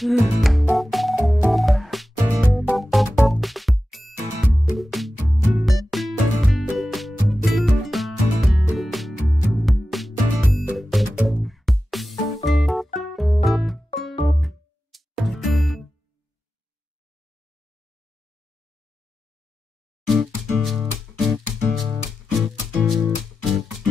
嗯